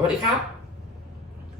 สวัสดีครับ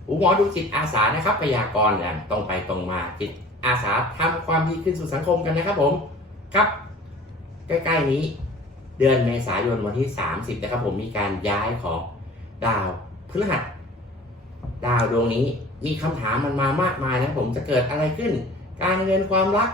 อูหมอดูจิตอาสานะครับพยากรณ์อย่งตรงไปตรงมาจิตอาสาทำความดีขึ้นสู่สังคมกันนะครับผมครับ ใกล้ๆนี้ เดือนเมษายนวันที่ 30นะครับผมมีการย้ายของดาวพฤหัส ดาวดวงนี้มีคำถามมันมามากมายนะผมจะเกิดอะไรขึ้น การเงินความรัก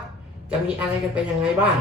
จะมีอะไรกันเป็นยังไงบ้าง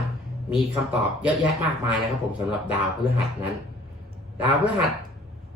มีคำตอบเยอะแยะมากมายนะครับผมสำหรับดาวพฤหัสนั้น ดาวพฤหัส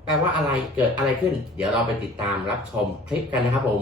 แปลว่าอะไรเกิดอะไรขึ้น เดี๋ยวเราไปติดตามรับชมคลิปกันนะครับผม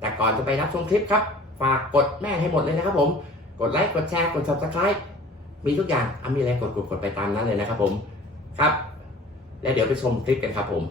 แต่ก่อนจะไปรับชมคลิปครับ ฝากกดแม่ให้หมดเลยนะครับผม กดไลค์กดแชร์กด subscribe มีทุกอย่างอะมีอะไรกดกดกดไปตามนั้นเลยนะครับผมครับ แล้วเดี๋ยวไปชมคลิปกันครับผม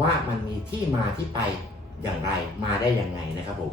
ว่ามันมีที่มาที่ไปอย่างไรมาได้ยังไงนะครับผม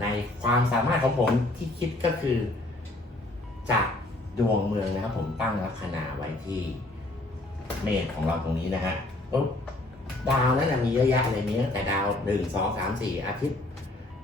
ในความสามารถของผมที่คิดก็คือ จากดวงเมืองนะครับ ผมตั้งลัคนาไว้ที่เมษของเราตรงนี้นะฮะปุ๊บดาวนั้นมีเยอะแยะเลยมีตั้แต่ดาวหนึ่งสองสามสี่อาทิตย์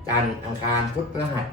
จันทร์อังคารพุธพฤหัส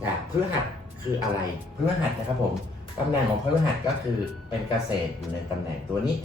แต่พฤหัสคืออะไรพฤหัสนะครับผมตำแหน่งของพฤหัสก็คือเป็นเกษตรอยู่ในตำแหน่งตัวนี้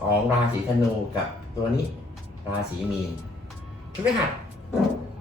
ของราศีธนูกับ ตัวนี้ราศีมีนพฤหัส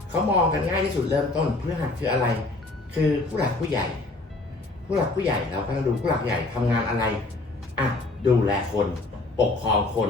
เขามองกันง่ายที่สุดเริ่มต้นพฤหัสคืออะไร คือผู้หลักผู้ใหญ่ ผู้หลักผู้ใหญ่เราก็ต้องดูผู้หลักใหญ่ทำงานอะไรอะดูแลคนปกครองคน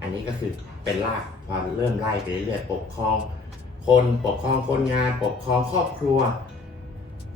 อันนี้ก็คือเป็นรากพอเริ่มไล่ไปเรื่อยๆปกครอง คนปกครองคนงาน ปกครองครอบครัว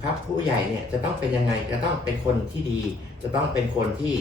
พระผู้ใหญ่เนี่ยจะต้องเป็นยังไงจะต้องเป็นคนที่ดี จะต้องเป็นคนที่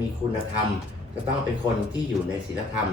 มีคุณธรรม จะต้องเป็นคนที่อยู่ในศีลธรรม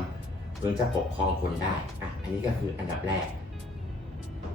ถึงจะปกครองคนได้อะอันนี้ก็คืออันดับแรก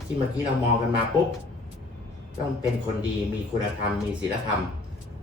ที่เมื่อกี้เรามองกันมาปุ๊บต้องเป็นคนดีมีคุณธรรมมีศีลธรรม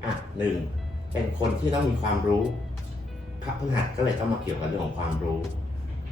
อะหนึ่งเป็นคนที่ต้องมีความรู้ พระพฤหัสก็เลยต้องมาเกี่ยวกับเรื่องของความรู้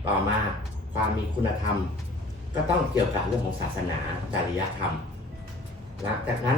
ต่อมาความมีคุณธรรม ก็ต้องเกี่ยวกับเรื่องของศาสนาจริยธรรมหลังจากนั้น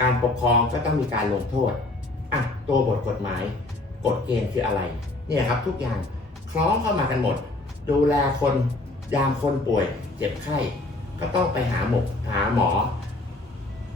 การปกครองก็ต้องมีการลงโทษอะตัวบทกฎหมายกฎเกณฑ์คืออะไร เนี่ยครับทุกอย่าง คล้องเข้ามากันหมด ดูแลคนยามคนป่วย เจ็บไข้ก็ต้องไปหาหมกหาหมอ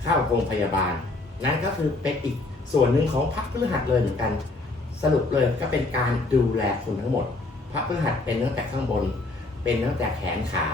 เข้าโรงพยาบาล นั่นก็คือเป็นอีกส่วนหนึ่งของพระพฤหัสเลยเหมือนกัน สรุปเลยก็เป็นการดูแลคนทั้งหมดพระพฤหัสเป็นตั้งแต่ข้างบน เป็นตั้งแต่แขนขา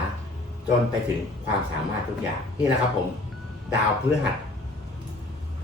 จนไปถึงความสามารถทุกอย่างนี่แหละครับผม ดาวพฤหัส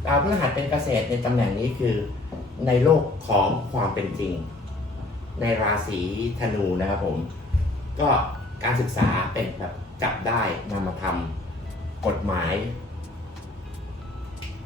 ดาวพฤหัสเป็นเกษตรในตำแหน่งนี้คือ ในโลกของความเป็นจริง ในราศีธนูนะครับผม ก็การศึกษาเป็นแบบจับได้นำมาทำกฎหมาย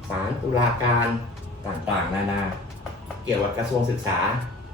ศาลตุลาการต่างๆ นานาเกี่ยวกับกระทรวงศึกษา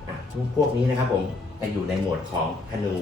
อะพวกนี้นะครับผมจะอยู่ในหมวดของธนู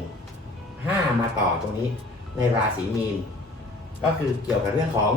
ห้ามาต่อตรงนี้ในราศีมีน ก็คือเกี่ยวกับเรื่องของ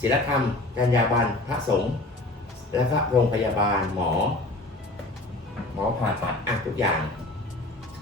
ศีลธรรมจรรยาบรรณพระสงฆ์แล้วก็โรงพยาบาลหมอ หมอผ่าตัดอะทุกอย่าง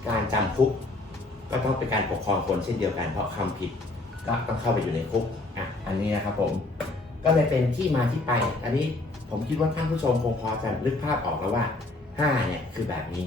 การจำคุก ก็ต้องเป็นการปกครองคนเช่นเดียวกันเพราะคำผิดก็ต้องเข้าไปอยู่ในคุกอะอันนี้นะครับผมก็เลยเป็นที่มาที่ไป อันนี้ผมคิดว่าท่านผู้ชมคงพอจะนึกภาพออกแล้วว่าห้าเนี่ยคือแบบนี้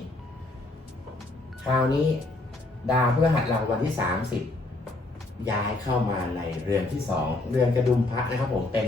คราวนี้ดาวพฤหัสเราวันที่ 30 ย้ายเข้ามาในเรือนที่ 2 เรือนกระดุมพระนะครับผมเป็น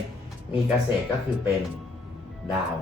มีเกษตรก็คือเป็นดาว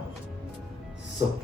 ศุกร์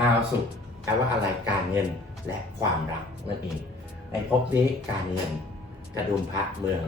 ดาวศุกร์ แปลว่าอะไรการเงินและความรักนั่นเอง ในภพนี้การเงินกระดุมพระเมือง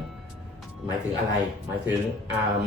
หมายถึงอะไรหมายถึงอืม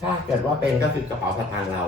ถ้าเกิดว่าเป็นก็คือกระเป๋าสตางค์เรา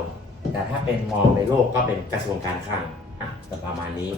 แต่ถ้าเป็นมองในโลกก็เป็นกระทรวงการคลังอะจะประมาณนี้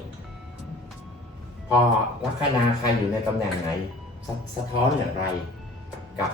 พอลัคนาใครอยู่ในตำแหน่งไหนสะสะท้อนอย่างไรกับ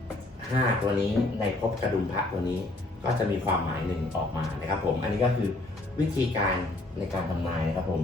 5 ตัวนี้ในภพกระดุมพระตัวนี้ก็จะมีความหมายหนึ่งออกมานะครับผม อันนี้ก็คือ วิธีการในการทำนายนะครับผม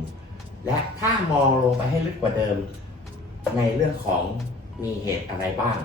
และถ้ามองลงไปให้ลึกกว่าเดิม ในเรื่องของมีเหตุอะไรบ้าง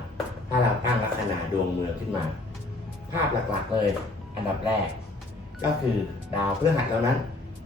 ถ้าเราตั้งลัคนาดวงเมืองขึ้นมา ภาพหลักๆเลยอันดับแรก ก็คือดาวพฤหัสแล้วนั้น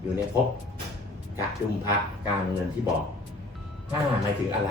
อยู่ในภพกระดุมพระการเงินที่บอกห้าหมายถึงอะไร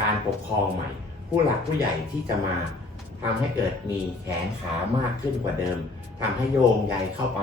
การปกครองใหม่ ผู้หลักผู้ใหญ่ที่จะมาทำให้เกิดมีแขนขามากขึ้นกว่าเดิมทำให้โยงใยเข้าไป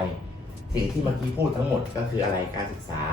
สิ่งที่เมื่อกี้พูดทั้งหมดก็คืออะไรการศึกษา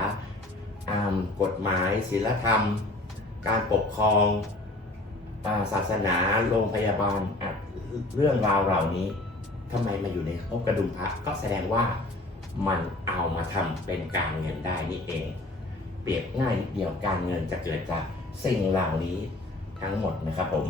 กฎหมายศีลธรรม การปกครองอาศาสนาโรงพยาบาลเรื่องราวเหล่านี้ทำไมมาอยู่ในภพกระดุมพระก็แสดงว่ามันเอามาทำเป็นการเงินได้นี่เอง เปรียบง่ายเดียวการเงินจะเกิดจากสิ่งเหล่านี้ทั้งหมดนะครับผม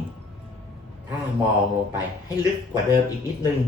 ถ้ามองลงไปให้ลึกกว่าเดิมอีกนิดนึง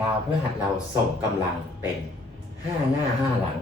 ดาวพฤหัสเราส่งกำลังเป็นห้าหน้าห้าหลัง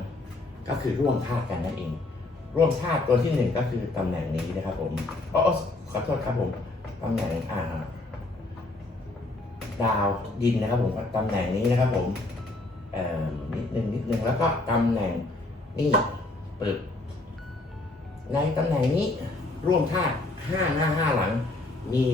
ก็คือร่วมธาตุกันนั่นเอง ร่วมธาตุตัวที่หนึ่งก็คือตำแหน่งนี้นะครับผมอ๋อขอโทษครับผมตำแหน่งอ่าดาวดินนะครับผมตำแหน่งนี้นะครับผมเอ่อนิดนึงนิดนึงแล้วก็ตำแหน่งนี่ปึบในตำแหน่งนี้ร่วมธาตุห้าหน้าห้าหลัง มี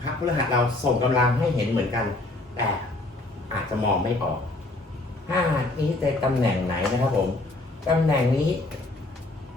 พระพฤหัสเราส่งกำลังให้เห็นเหมือนกัน แต่ อาจจะมองไม่ออกห้านี้ในตำแหน่งไหนนะครับผมตำแหน่งนี้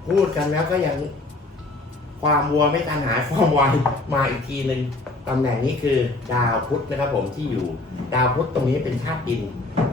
พูดกันแล้วก็ยังความวัวไม่ทันหายความวายมาอีกทีหนึ่งตำแหน่งนี้คือดาวพุธนะครับผมที่อยู่ ดาวพุธตรงนี้เป็นธาตุดิน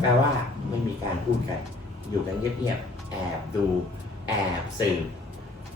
แปลว่าไม่มีการพูดกัน อยู่กันเงียบๆแอบดูแอบสืบ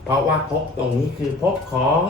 เพราะว่าภพตรงนี้คือภพของ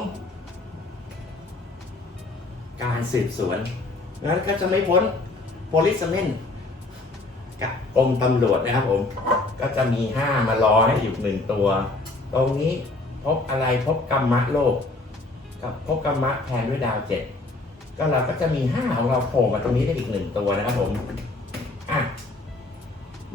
การสืบสวนนั้นก็จะไม่พ้น policeman กับกรมตำรวจนะครับผม ก็จะมีห้ามารอให้อยู่หนึ่งตัว ตรงนี้พบอะไรพบกรรมะโลก กับพบกรรมะแทนด้วยดาวเจ็ดก็เราก็จะมีห้าของเราโผล่มาตรงนี้ได้อีกหนึ่งตัวนะครับผมอะ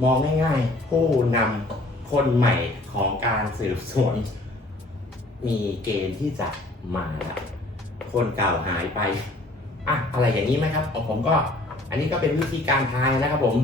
มองง่ายๆ ผู้นำคนใหม่ของการสืบสวน มีเกณฑ์ที่จะมาแล้วคนเก่าหายไป อะ อะไรอย่างนี้ไหมครับของผมก็ อันนี้ก็เป็นวิธีการทายนะครับผม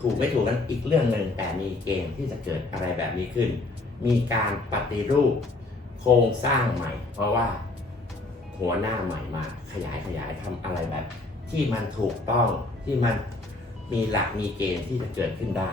ถูกไม่ถูกนั้นอีกเรื่องหนึ่งแต่มีเกณฑ์ที่จะเกิดอะไรแบบนี้ขึ้น มีการปฏิรูปโครงสร้างใหม่ เพราะว่าหัวหน้าใหม่มาขยายขยายทำอะไรแบบ ที่มันถูกต้องที่มันมีหลักมีเกณฑ์ที่จะเกิดขึ้นได้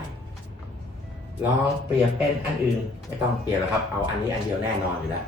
ลองเปรียบเป็นอันอื่นไม่ต้องเปรียบแล้วครับ เอาอันนี้อันเดียวแน่นอนอยู่แล้ว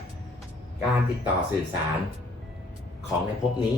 การติดต่อสื่อสารของในภพนี้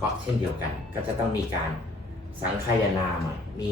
ก็เช่นเดียวกัน ก็จะต้องมีการ สังคายนาใหม่มี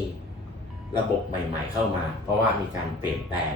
ระบบใหม่ ๆ เข้ามา เพราะว่ามีการเปลี่ยนแปลง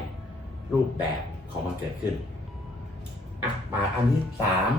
รูปแบบของมันเกิดขึ้นอะมาอันที่สาม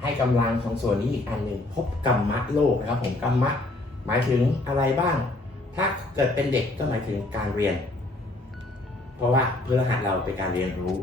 ให้กำลังของส่วนนี้อีกอันหนึ่งพบกรรมะโลกนะครับผมกรรมะหมายถึงอะไรบ้าง ถ้าเกิดเป็นเด็กก็หมายถึงการเรียน เพราะว่าเพื่อหัสเราเป็นการเรียนรู้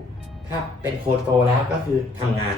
ถ้าเป็นโคโตแล้วก็คือทำงาน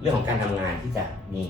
เรื่องของการทำงานที่จะมี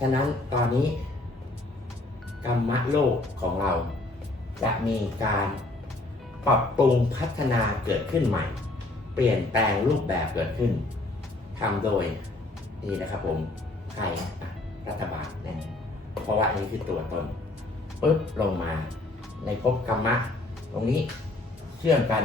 ฉะนั้นตอนนี้ กรรมะโลกของเรา จะมีการปรับปรุงพัฒนาเกิดขึ้นใหม่ เปลี่ยนแปลงรูปแบบเกิดขึ้นทำโดยนี่นะครับผมใครรัฐบาลแน่เพราะว่าอันนี้คือตัวตนปุ๊บลงมาในภพกรรมะ ตรงนี้เชื่อมกัน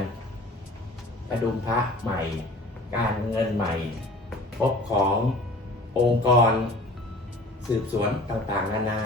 กระดุมพระใหม่ การเงินใหม่ภพขององค์กร สืบสวนต่างๆ นานา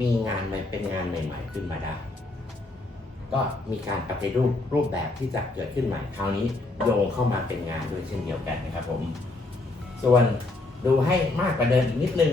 มีงานใหม่เป็นงานใหม่ ๆ ขึ้นมาได้ ก็มีการปฏิรูปรูปแบบที่จะเกิดขึ้นใหม่คราวนี้โยงเข้ามาเป็นงานด้วยเช่นเดียวกันนะครับผม ส่วนดูให้มากกว่าเดิมอีกนิดนึง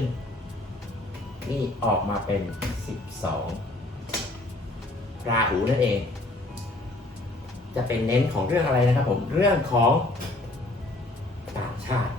นี่ออกมาเป็น 12 ราหูนั่นเอง จะเป็นเน้นของเรื่องอะไรนะครับผมเรื่องของต่างชาติ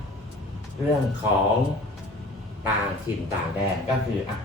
เรื่องของต่างถิ่นต่างแดนก็คืออะ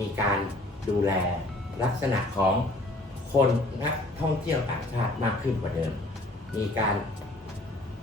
มีการดูแลลักษณะของคนนักท่องเที่ยวต่างชาติมากขึ้นกว่าเดิม มีการ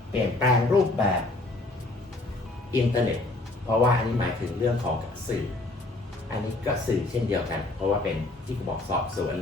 เปลี่ยนแปลงรูปแบบอินเทอร์เน็ต เพราะว่าอันนี้หมายถึงเรื่องของสื่อ อันนี้ก็สื่อเช่นเดียวกัน เพราะว่าเป็นที่เขาบอกสอบสวน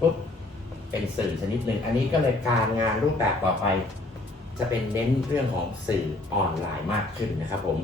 ปุ๊บเป็นสื่อชนิดหนึ่ง อันนี้ก็เลยการงานรูปแบบต่อไป จะเป็นเน้นเรื่องของสื่อออนไลน์มากขึ้นนะครับผม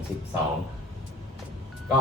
12 ก็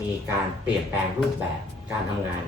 มีการเปลี่ยนแปลงรูปแบบการทำงาน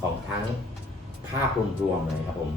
ของทั้งภาพรวมๆเลยครับผม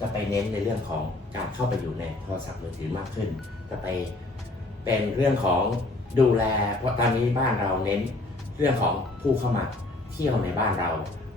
จะไปเน้นในเรื่องของการเข้าไปอยู่ในโทรศัพท์มือถือมากขึ้น จะไปเป็นเรื่องของดูแล เพราะตอนนี้บ้านเราเน้นเรื่องของผู้เข้ามาเที่ยวในบ้านเรา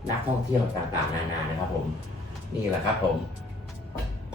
นักท่องเที่ยวต่างๆ นานานะครับผม นี่แหละครับผม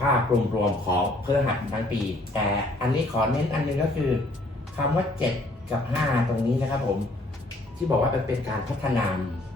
ภาพรวมๆของเพื่อหัสทั้งปี แต่อันนี้ขอเน้นอันนึงก็คือคำว่าเจ็ดกับห้าตรงนี้นะครับผม ที่บอกว่าเป็นเป็นการพัฒนา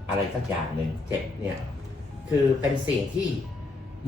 อะไรสักอย่างหนึ่งเจ็ดเนี่ย คือเป็นสิ่งที่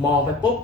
มองไปปุ๊บ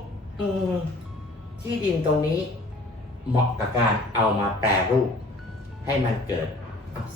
ที่ดินตรงนี้เหมาะกับการเอามาแปรรูป ให้มันเกิด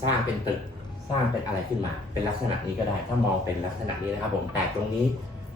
สร้างเป็นตึกสร้างเป็นอะไรขึ้นมา เป็นลักษณะนี้ก็ได้ ถ้ามองเป็นลักษณะนี้นะครับผมแต่ตรงนี้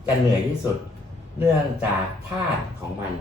จะเหนื่อยที่สุด เนื่องจากธาตุของมัน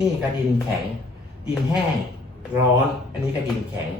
นี่ก็ดินแข็ง ดินแห้ง ร้อน อันนี้ก็ดินแข็ง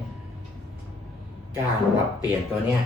การปรับเปลี่ยนตัวเนี้ย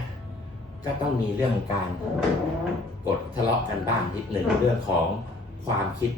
ก็ต้องมีเรื่องของการกดทะเลาะกันบ้างนิดหนึ่งเรื่องของความคิด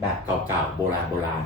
แบบเก่าๆโบราณโบราณ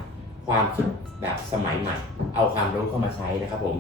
ความคิดแบบสมัยใหม่ เอาความรู้เข้ามาใช้นะครับผม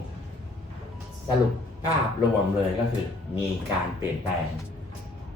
สรุปภาพรวมเลยก็คือมีการเปลี่ยนแปลง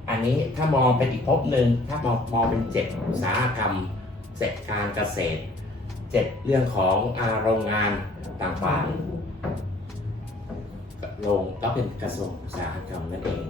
อันนี้ถ้ามองเป็นอีกภพหนึ่งถ้ามองมองเป็นเจ็ดอุตสาหกรรมเจ็ดการเกษตรเจ็ดเรื่องของอาโรงงานต่างๆ โรงก็เป็นกระทรวงอุตสาหกรรมนั่นเอง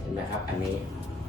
เห็นไหมครับ อันนี้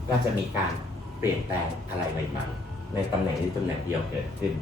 ก็จะมีการเปลี่ยนแปลงอะไรใหม่ๆในตำแหน่งนี้ตำแหน่งเดียวเกิดขึ้น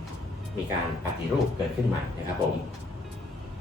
มีการปฏิรูปเกิดขึ้นใหม่นะครับผม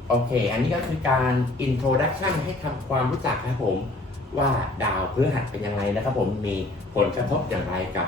โอเค อันนี้ก็คือการ introduction ให้ทำความรู้จักนะครับผมว่าดาวพฤหัสเป็นยังไงนะครับผมมีผลกระทบอย่างไรกับ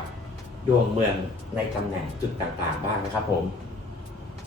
ดวงเมืองในตำแหน่งจุดต่างๆ บ้างนะครับผม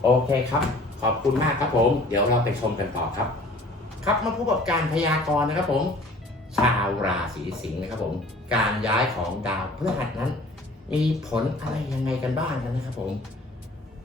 โอเคครับ ขอบคุณมากครับผม เดี๋ยวเราไปชมกันต่อครับ ครับมาพบกับการพยากรณ์นะครับผมชาวราศีสิงห์นะครับผม การย้ายของดาวพฤหัสนั้น มีผลอะไรยังไงกันบ้างกันนะครับผม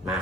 มา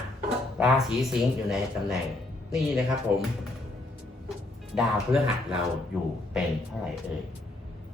ราศีสิงห์อยู่ในตำแหน่งนี่นะครับผม ดาวพฤหัสเราอยู่เป็นเท่าไหร่เอ่ย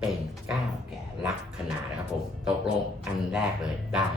เป็นเก้าแก่ลัคนานะครับผมตกลงอันแรกเลยได้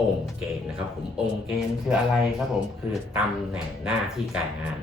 องค์เกณฑ์นะครับ ผมองค์เกณฑ์คืออะไรครับผมคือตำแหน่งหน้าที่การงาน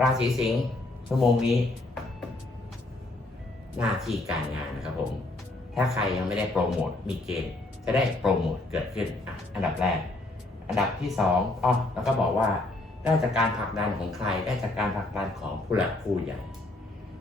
ราศีสิงห์ชั่วโมงนี้ หน้าที่การงานนะครับผม ถ้าใครยังไม่ได้โปรโมทมีเกณฑ์จะได้โปรโมทเกิดขึ้นออันดับแรก อันดับที่สองอ๋อแล้วก็บอกว่าได้จากการผลักดันของใครได้จากการผลักดันของผู้หลักผู้ใหญ่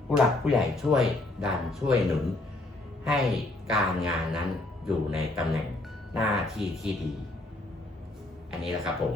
ผู้หลักผู้ใหญ่ช่วยดันช่วยหนุน ให้การงานนั้นอยู่ในตำแหน่งหน้าที่ที่ดี อันนี้แหละครับผม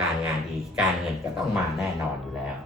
การงานดีการเงินก็ต้องมาแน่นอนอยู่แล้ว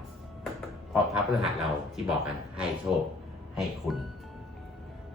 ราะพระพฤหัสเราที่บอกกันให้โชคให้คุณ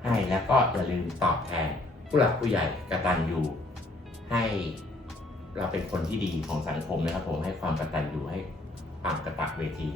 ให้แล้วก็อย่าลืมตอบแทนผู้หลักผู้ใหญ่กตัญญูให้เราเป็นคนที่ดีของสังคมนะครับผมให้ความกตัญญูให้ความกระตักเวที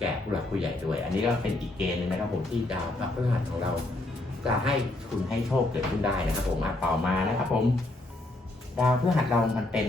แก่ผู้หลักผู้ใหญ่ด้วย อันนี้ก็เป็นอีกเกณฑ์หนึงนะครับผมที่ดาวพระพฤหัสของเราจะให้คุณให้โชคเกิดขึ้นได้นะครับ ผมอะต่อมานะครับผมดาวพฤหัสเรามันเป็น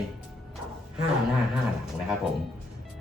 ห้าหน้าห้าหลังนะครับผม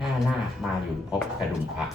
ห้าหน้ามาอยู่ภพกระดุมพระ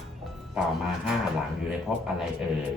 ต่อมาห้าหลังอยู่ในภพอะไรเอ่ย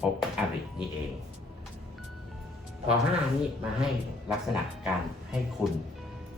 ภพอรินี่เอง พอห้านี้มาให้ลักษณะการให้คุณ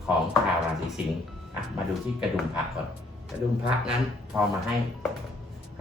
ของชาวราศีสิงห์อะมาดูที่กระดุมพระก่อน กระดุมพระนั้นพอมาให้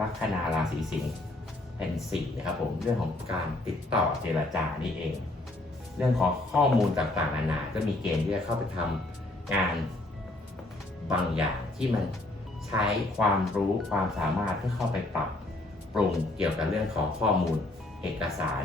ลัคนาราศีสิงห์เป็นสี่นะครับผมเรื่องของการติดต่อเจรจานี่เอง เรื่องของข้อมูลต่างๆนานา ก็มีเกณฑ์ที่จะเข้าไปทำงานบางอย่างที่มัน ใช้ความรู้ความสามารถเพื่อเข้าไปปรับปรุงเกี่ยวกับเรื่องของข้อมูลเอกสาร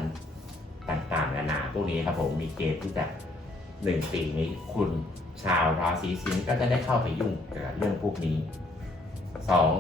ต่างๆนานาพวกนี้ครับผมมีเกณฑ์ที่จะหนึ่งปีนี้คุณชาวราศีสิงห์ก็จะได้เข้าไปยุ่งกับเรื่องพวกนี้สอง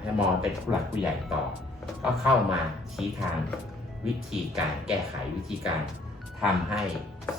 ให้มองเป็นผู้หลักผู้ใหญ่ต่อ ก็เข้ามาชี้ทางวิธีการแก้ไขวิธีการทำให้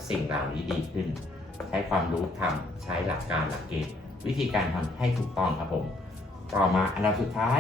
สิ่งเหล่านี้ดีขึ้น ใช้ความรู้ทำใช้หลักการหลักเกณฑ์วิธีการทำให้ถูกต้องครับผม ต่อมาอันดับสุดท้าย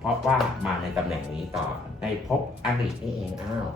เพราะว่ามาในตำแหน่งนี้ต่อในภพอรินี่เองอ้าว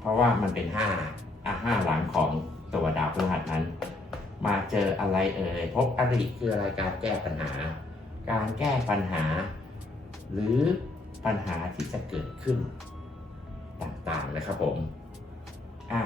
เพราะว่ามันเป็นห้าอะห้าหลังของตัวดาวพฤหัสนั้น มาเจออะไรเอ่ยภพอริคืออะไรการแก้ปัญหา การแก้ปัญหา หรือปัญหาที่จะเกิดขึ้นต่างๆนะครับผมอ่า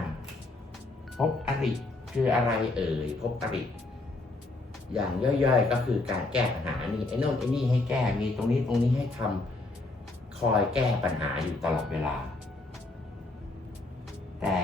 ภพอริคืออะไรเอ่ยภพอริ อย่างย่อยๆ ก็คือการแก้ปัญหานี่ไอ้โน่นไอ้นี่ให้แก้มีตรงนี้ตรงนี้ให้ทำคอยแก้ปัญหาอยู่ตลอดเวลา แต่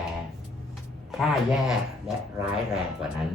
ถ้าแย่และร้ายแรงกว่านั้น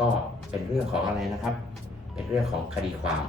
ก็เป็นเรื่องของอะไรนะครับ เป็นเรื่องของคดีความ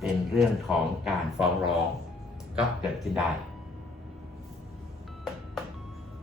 เป็นเรื่องของการฟ้องร้อง ก็เกิดขึ้นได้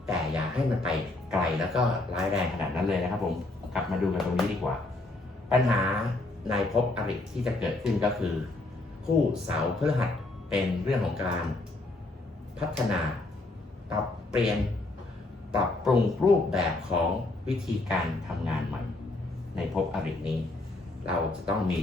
แต่อย่าให้มันไปไกลแล้วก็ร้ายแรงขนาดนั้นเลยนะครับผมกลับมาดูกันตรงนี้ดีกว่า ปัญหาในภพอริที่จะเกิดขึ้นก็คือ คู่เสาพฤหัสเป็นเรื่องของการพัฒนาปรับเปลี่ยนปรับปรุงรูปแบบของวิธีการทำงานใหม่ ในภพอรินี้ เราจะต้องมี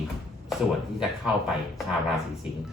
ส่วนที่จะเข้าไปชาวราศีสิงห์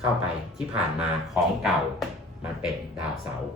เข้าไปที่ผ่านมาของเก่ามันเป็นดาวเสาร์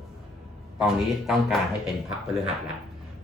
ตอนนี้ต้องการให้เป็นพระพฤหัสล้ว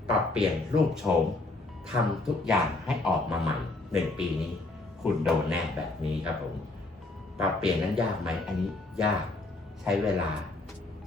ปรับเปลี่ยนรูปโฉม ทำทุกอย่างให้ออกมาใหม่หนึ่งปีนี้ คุณโดนแน่แบบนี้ครับผมปรับเปลี่ยนนั้นยากไหมอันนี้ยากใช้เวลา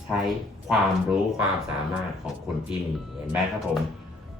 ใช้ความรู้ความสามารถของคุณที่มีเห็นไหมครับผม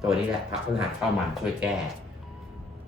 ตัวนี้แหละพระพฤหัสเข้ามาช่วยแก้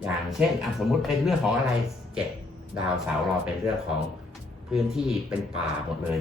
อย่างเช่นสมมุติเป็นเรื่องของอะไรเจ็ดดาวเสาร์เราเป็นเรื่องของพื้นที่เป็นป่าหมดเลย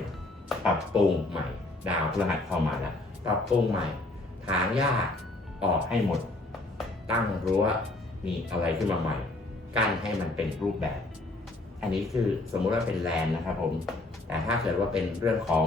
ปรับปรุงใหม่ ดาวพฤหัสเข้ามาแล้วปรับปรุงใหม่ ถางหญ้าออกให้หมด ตั้งรั้วมีอะไรขึ้นมาใหม่กั้นให้มันเป็นรูปแบบ อันนี้คือสมมุติว่าเป็นแลนนะครับผมแต่ถ้าเกิดว่าเป็นเรื่องของ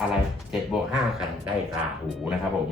อะไรเจ็ดบวกห้ากันได้ราหูนะครับผม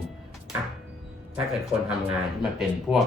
อะถ้าเกิดคนทำงานที่มันเป็นพวก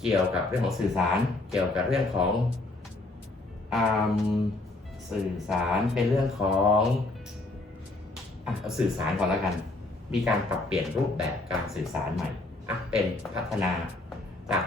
เกี่ยวกับเรื่องของสื่อสาร เกี่ยวกับเรื่องของอสื่อสารเป็นเรื่องของอะสื่อสารก่อนแล้วกัน มีการปรับเปลี่ยนรูปแบบการสื่อสารใหม่ อะเป็นพัฒนาจาก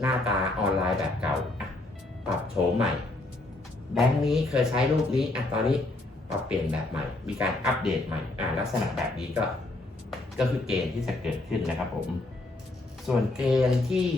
หน้าตาออนไลน์แบบเก่าอะปรับโฉมใหม่ แบงค์นี้เคยใช้รูปนี้อะตอนนี้ปรับเปลี่ยนแบบใหม่ มีการอัปเดตใหม่อะลักษณะแบบนี้ก็ ก็คือเกณฑ์ที่จะเกิดขึ้นนะครับผม ส่วนเกณฑ์ที่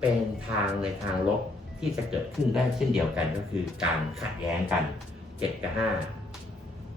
เป็นทางในทางลบที่จะเกิดขึ้นได้เช่นเดียวกันก็คือการขัดแย้งกันเจ็ดกับห้า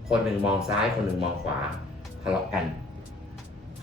คนหนึ่งมองซ้ายคนหนึ่งมองขวาทะเลาะกัน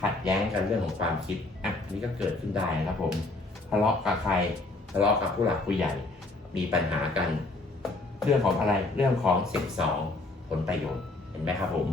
ขัดแย้งกันเรื่องของความคิดอะนนี้ก็เกิดขึ้นได้นะครับผมทะเลาะกับใครทะเลาะกับผู้หลักผู้ใหญ่มีปัญหากัน เรื่องของอะไรเรื่องของสิบสองผลประโยชน์เห็นไหมครับผม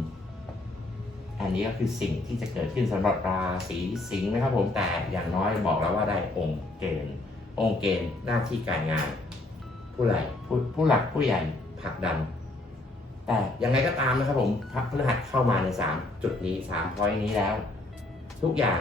อันนี้ก็คือสิ่งที่จะเกิดขึ้นสำหรับราศีสิงห์นะครับผมแต่อย่างน้อยบอกแล้วว่าได้องค์เกณฑ์องค์เกณฑ์หน้าที่การงาน ผู้ใหญ่ผู้ผู้หลักผู้ใหญ่ผลักดันแต่ยังไงก็ตามนะครับผมพระพฤหัสเข้ามาในสามจุดนี้สามพอยนี้แล้ว ทุกอย่าง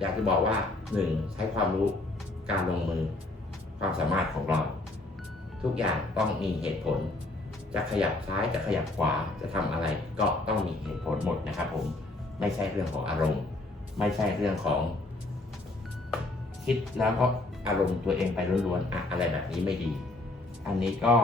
อยากจะบอกว่าหนึ่งใช้ความรู้การลงมือความสามารถของเรา ทุกอย่างต้องมีเหตุผล จะขยับซ้ายจะขยับขวาจะทำอะไรก็ต้องมีเหตุผลหมดนะครับ ผมไม่ใช่เรื่องของอารมณ์ ไม่ใช่เรื่องของ คิดแล้วก็อารมณ์ตัวเองไปล้วนๆอะอะไรแบบนี้ไม่ดี อันนี้ก็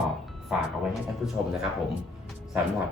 ฝากเอาไว้ให้ท่านผู้ชมนะครับ ผมสำหรับ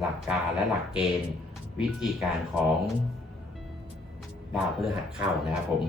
หลักการและหลักเกณฑ์วิธีการของ ดาวพฤหัสเข้านะครับผม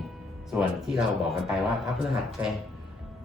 ส่วนที่เราบอกกันไปว่าพระพฤหัสเป็น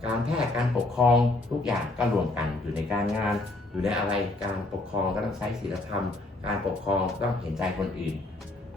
การแพทย์การปกครองทุกอย่างก็รวมกันอยู่ในการงาน อยู่ในอะไรการปกครองก็ต้องใช้ศีลธรรม การปกครองต้องเห็นใจคนอื่น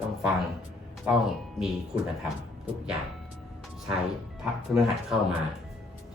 ต้องฟังต้องมีคุณธรรมทุกอย่างใช้พระพฤหัสเข้ามา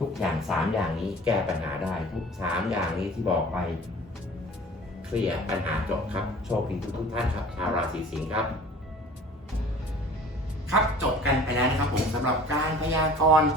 ทุกอย่างสามอย่างนี้แก้ปัญหาได้ทุกสามอย่างนี้ที่บอกไปเคลียร์ปัญหาจบครับโชคดีทุกทุกท่านครับ ชาวราศีสิงห์ครับ ครับจบกันไปแล้วนะครับผมสำหรับการพยากรณ์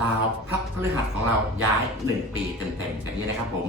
ดาวพระพฤหัสของเราย้าย 1 ปีเต็มๆอย่างนี้นะครับผม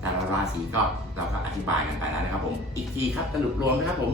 แต่ละราศีก็เราก็อธิบายกันไปแล้วนะครับผม อีกทีครับสรุปรวมนะครับผม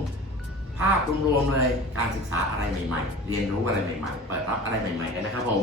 ภาพรวมๆเลยการศึกษาอะไรใหม่ ๆ เรียนรู้อะไรใหม่ ๆ เปิดรับอะไรใหม่ๆกันนะครับผม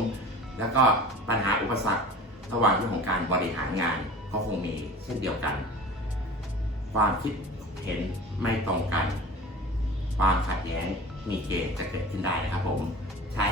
แล้วก็ปัญหาอุปสรรคระหว่างเรื่องของการบริหารงานก็คงมีเช่นเดียวกัน ความคิดเห็นไม่ตรงกัน ความขัดแย้ง มีเกณฑ์จะเกิดขึ้นได้นะครับผมใช้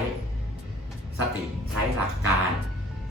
สติใช้หลักการ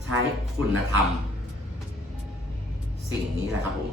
ใช้คุณธรรม สิ่งนี้แหละครับผม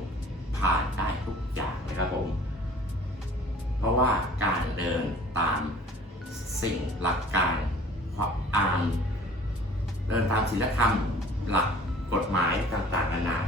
ผ่านได้ทุกอย่างนะครับผม เพราะว่าการเดินตามสิ่งหลักการความอ่านเดินตามศีลธรรมหลักกฎหมายต่างๆนานา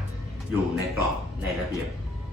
อยู่ในกรอบในระเบียบ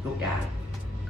ทุกอย่าง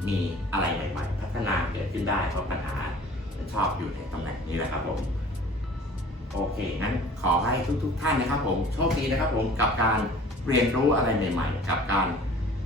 มีอะไรใหม่ๆพัฒนาเกิดขึ้นได้เพราะปัญหา ชอบอยู่ในตำแหน่งนี้แหละครับผมโอเคงั้นขอให้ทุกๆทท่านนะครับ ผมโชคดีนะครับผมกับการเรียนรู้อะไรใหม่ ๆ กับการ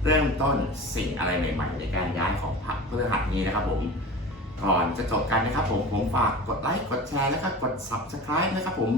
เริ่มต้นสิ่งอะไรใหม่ ๆ ในการย้ายของพระพฤหัสนี้นะครับผมก่อนจะจบกันนะครับ ผมผมฝากกดไลค์กดแชร์แล้วก็กด subscribe นะครับผม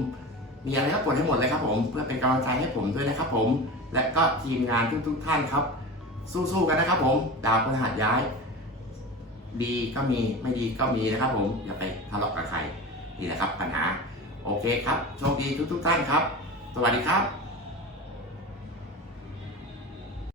มีอะไรก็กดให้หมดเลยครับผม เพื่อเป็นกำลังใจให้ผมด้วยนะครับผม และก็ทีมงานทุกๆท่านครับ สู้ๆกันนะครับผม ดาวพฤหัสย้าย ดีก็มีไม่ดีก็มีนะครับผมอย่าไปทะเลาะกับใครนี่แหละครับปัญหาโอเคครับโชคดีทุกๆท่านครับ สวัสดีครับ